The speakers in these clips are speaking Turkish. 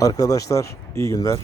Arkadaşlar iyi günler.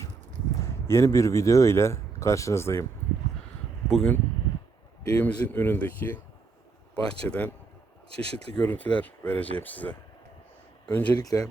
Yeni bir video ile karşınızdayım. Bugün evimizin önündeki bahçeden çeşitli görüntüler vereceğim size. Öncelikle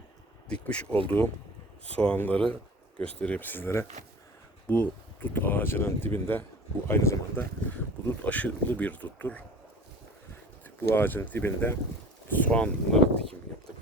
dikmiş olduğum soğanları göstereyim sizlere. Bu dut ağacının dibinde bu aynı zamanda bu dut aşırı bir duttur. Bu ağacın dibinde soğanları dikim yaptık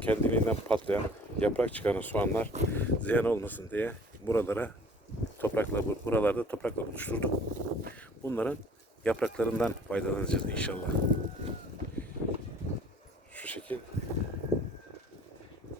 kendiliğinden patlayan, yaprak çıkaran soğanlar ziyan olmasın diye buralara toprakla buralarda toprakla buluşturduk. Bunların yapraklarından faydalanacağız inşallah. Şu şekil.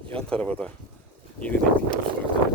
Yan tarafa da yeni diktikleri soğanlar.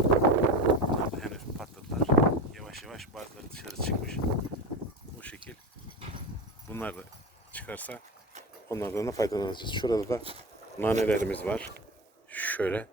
Bunlar henüz patladılar. Yavaş yavaş bazıları dışarı çıkmış. Bu şekil. Bunlar da çıkarsa onlardan da faydalanacağız. Şurada da nanelerimiz var. Şöyle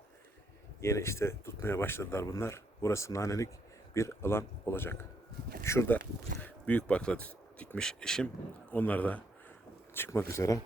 yeni işte tutmaya başladılar bunlar. Burası nanelik bir alan olacak. Şurada büyük bakla dikmiş eşim. Onlar da çıkmak üzere.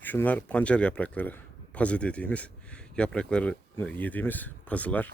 Şunlar pancar yaprakları. Pazı dediğimiz yapraklarını yediğimiz pazılar.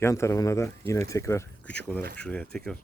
Yan tarafına da yine tekrar küçük olarak şuraya tekrar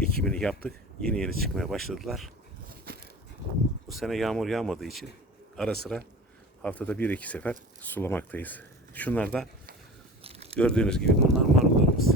ekimini yaptık. Yeni yeni çıkmaya başladılar. Bu sene yağmur yağmadığı için ara sıra haftada bir iki sefer sulamaktayız. Şunlar da gördüğünüz gibi bunlar marullarımız.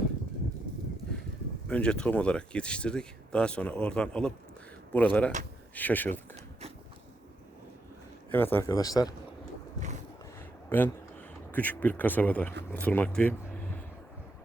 Önce tohum olarak yetiştirdik. Daha sonra oradan alıp buralara şaşırdık. Evet arkadaşlar. Ben küçük bir kasabada oturmaktayım.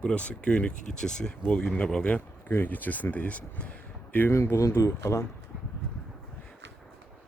Burası Göynük ilçesi, Bol İlne bağlayan Göynük ilçesindeyiz. Evimin bulunduğu alan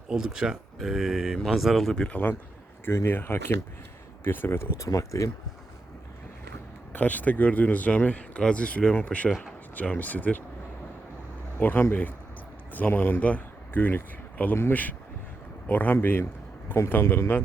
oldukça eee, manzaralı bir alan. Göynük'e hakim bir tepede oturmaktayım. Karşıda gördüğünüz cami Gazi Süleyman Paşa Camisi'dir. Orhan Bey zamanında Göynük alınmış. Orhan Bey'in komutanlarından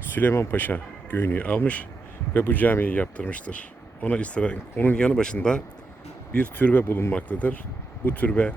Süleyman Paşa Göynük'ü almış ve bu camiyi yaptırmıştır. Ona istira- onun yanı başında bir türbe bulunmaktadır. Bu türbe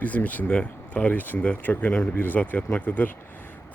bizim için de tarih içinde çok önemli bir zat yatmaktadır.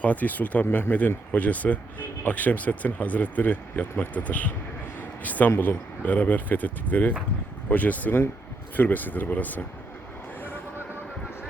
Fatih Sultan Mehmet'in hocası Akşemseddin Hazretleri yatmaktadır. İstanbul'u beraber fethettikleri hocasının türbesidir burası.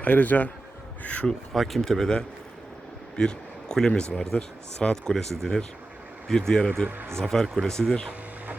Ayrıca şu Hakimtepe'de bir kulemiz vardır. Saat Kulesi denir. Bir diğer adı Zafer Kulesi'dir.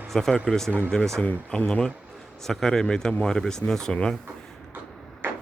Zafer Kulesi'nin demesinin anlamı Sakarya Meydan Muharebesi'nden sonra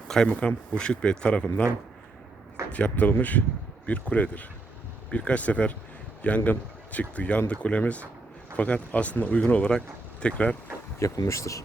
Kaymakam Hurşit Bey tarafından yaptırılmış bir kuledir. Birkaç sefer yangın çıktı, yandı kulemiz. Fakat aslında uygun olarak tekrar yapılmıştır.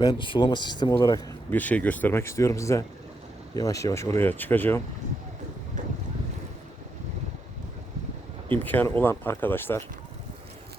Ben sulama sistemi olarak bir şey göstermek istiyorum size. Yavaş yavaş oraya çıkacağım. İmkanı olan arkadaşlar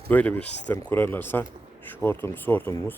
böyle bir sistem kurarlarsa şu hortum, su hortumumuz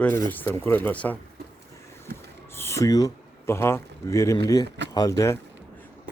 böyle bir sistem kurarlarsa suyu daha verimli halde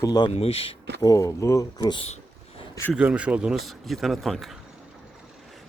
kullanmış oluruz. Şu görmüş olduğunuz iki tane tank.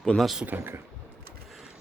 Bunlar su tankı.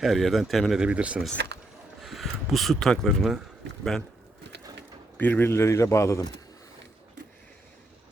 Her yerden temin edebilirsiniz. Bu su tanklarını ben birbirleriyle bağladım.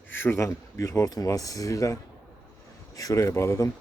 Şuradan bir hortum vasıtasıyla şuraya bağladım.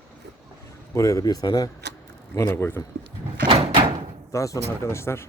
Buraya da bir tane vana koydum. Daha sonra arkadaşlar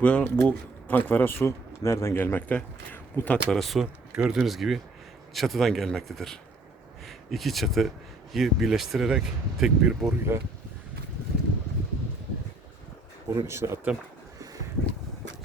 bu, bu tanklara su nereden gelmekte? Bu tanklara su gördüğünüz gibi çatıdan gelmektedir. İki çatıyı birleştirerek tek bir boruyla bunun içine attım.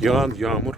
Yağan yağmur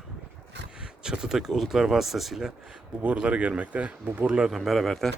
çatıdaki oluklar vasıtasıyla bu borulara gelmekte. Bu borulardan beraber de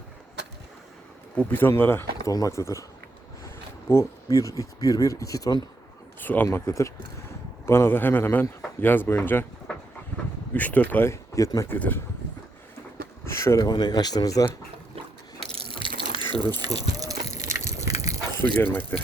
bu bidonlara dolmaktadır. Bu bir, bir, bir, iki ton su almaktadır. Bana da hemen hemen yaz boyunca 3-4 ay yetmektedir. Şöyle vanayı açtığımızda şöyle su su gelmekte.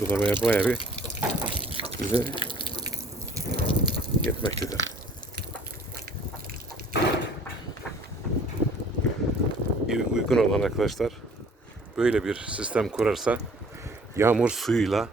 Bu da baya bir bize yetmektedir. Uygun olan arkadaşlar böyle bir sistem kurarsa yağmur suyuyla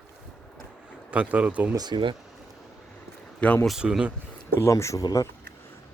tanklara dolmasıyla yağmur suyunu kullanmış olurlar.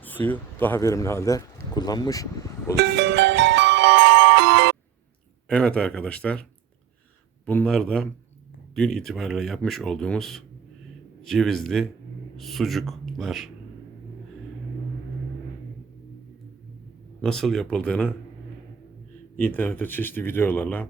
Suyu daha verimli halde kullanmış olur. Evet arkadaşlar. Bunlar da dün itibariyle yapmış olduğumuz cevizli sucuklar. Nasıl yapıldığını internette çeşitli videolarla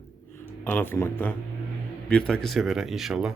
anlatılmakta. Bir dahaki sefere inşallah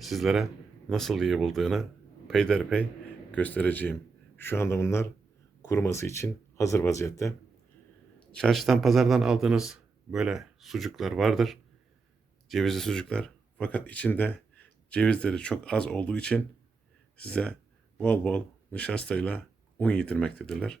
sizlere nasıl yapıldığını peyderpey göstereceğim. Şu anda bunlar kuruması için hazır vaziyette. Çarşıdan pazardan aldığınız böyle sucuklar vardır. Cevizli sucuklar. Fakat içinde cevizleri çok az olduğu için size bol bol nişastayla un yedirmektedirler.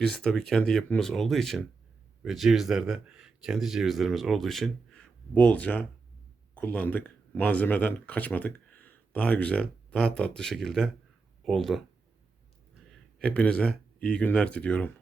Biz tabii kendi yapımız olduğu için ve cevizlerde kendi cevizlerimiz olduğu için bolca kullandık. Malzemeden kaçmadık. Daha güzel, daha tatlı şekilde oldu. Hepinize iyi günler diliyorum.